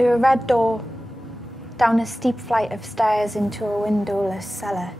Through a red door, down a steep flight of stairs into a windowless cellar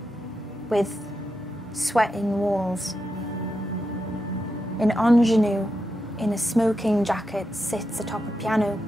with sweating walls. An ingenue in a smoking jacket sits atop a piano.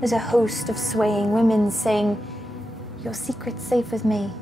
There's a host of swaying women saying, Your secret's safe with me.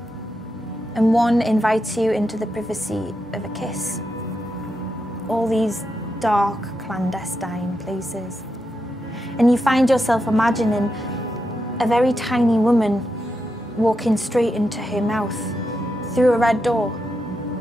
And one invites you into the privacy of a kiss. All these dark, clandestine places. And you find yourself imagining a very tiny woman walking straight into her mouth through a red door,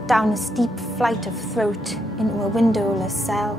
down a steep flight of throat into a windowless cell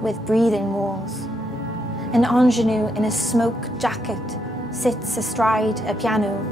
with breathing walls. An ingenue in a smoke jacket sits astride a piano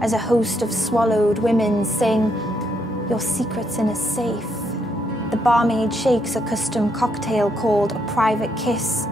as a host of swallowed women sing, Your secret's in a safe. The barmaid shakes a custom cocktail called a private kiss.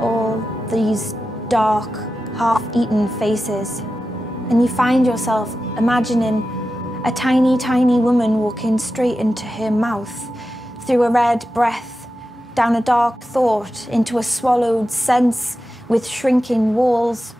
All these dark, half-eaten faces. And you find yourself imagining a tiny, tiny woman walking straight into her mouth through a red breath, down a dark thought, into a swallowed sense with shrinking walls.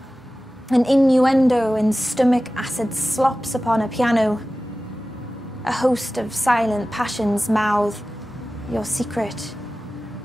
An innuendo in stomach acid slops upon a piano. A host of silent passions mouth, Your secret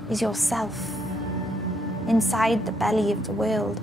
is yourself. Inside the belly of the world,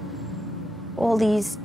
all these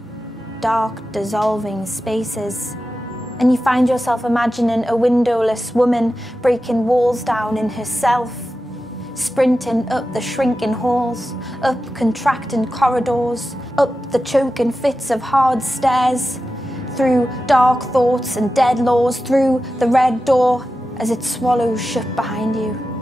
dark, dissolving spaces and you find yourself imagining a windowless woman breaking walls down in herself, sprinting up the shrinking halls, up contracting corridors, up the choking fits of hard stairs, through dark thoughts and dead laws, through the red door as it swallows shut behind you.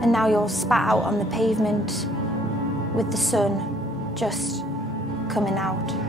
And now you're spat out on the pavement with the sun just coming out.